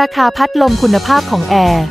ราคาพัดลมคุณภาพของแอร์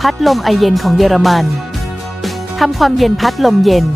พัดลมไอเย็นของเยอรมัน ทำความเย็นพัดลมเย็น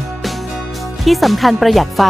ที่สำคัญประหยัดไฟ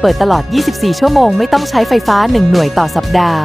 เปิดตลอด 24 ชั่วโมงไม่ต้องใช้ไฟฟ้า 1 หน่วยต่อสัปดาห์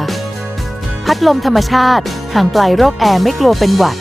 พัดลมธรรมชาติ ห่างไกลโรคแอร์ไม่กลัวเป็นหวัด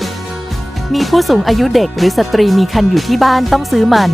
มีผู้สูงอายุเด็กหรือสตรีมีคันอยู่ที่บ้านต้องซื้อมัน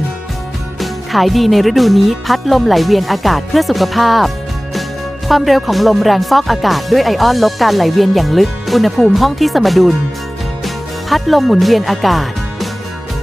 ขายดีในฤดูนี้พัดลมไหลเวียนอากาศเพื่อสุขภาพ ความเร็วของลมแรงฟอกอากาศด้วยไอออนลบการไหลเวียนอย่างลึก อุณหภูมิห้องที่สมดุล พัดลมหมุนเวียนอากาศ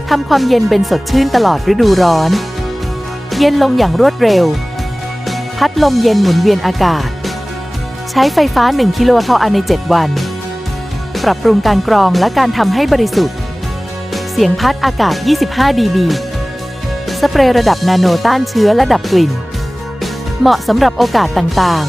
ทำความเย็นเป็นสดชื่นตลอดฤดูร้อน เย็นลงอย่างรวดเร็ว พัดลมเย็นหมุนเวียนอากาศ ใช้ไฟฟ้า 1 กิโลวัตต์ใน 7 วัน ปรับปรุงการกรองและการทำให้บริสุทธิ์ เสียงพัดอากาศ 25 dB สเปรย์ระดับนาโนต้านเชื้อและดับกลิ่น เหมาะสำหรับโอกาสต่าง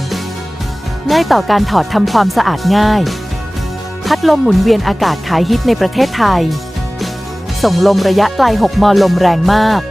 ๆ ง่ายต่อการถอดทำความสะอาดง่าย พัดลมหมุนเวียนอากาศขายฮิตในประเทศไทย ส่งลมระยะไกล 6 มลมแรงมาก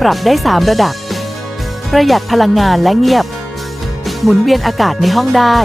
ปรับได้ 3 ระดับ ประหยัดพลังงานและเงียบ หมุนเวียนอากาศในห้องได้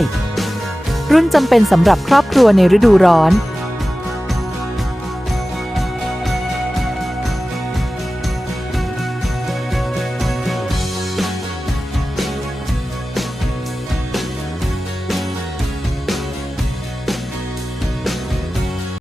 รุ่นจำเป็นสำหรับครอบครัวในฤดูร้อน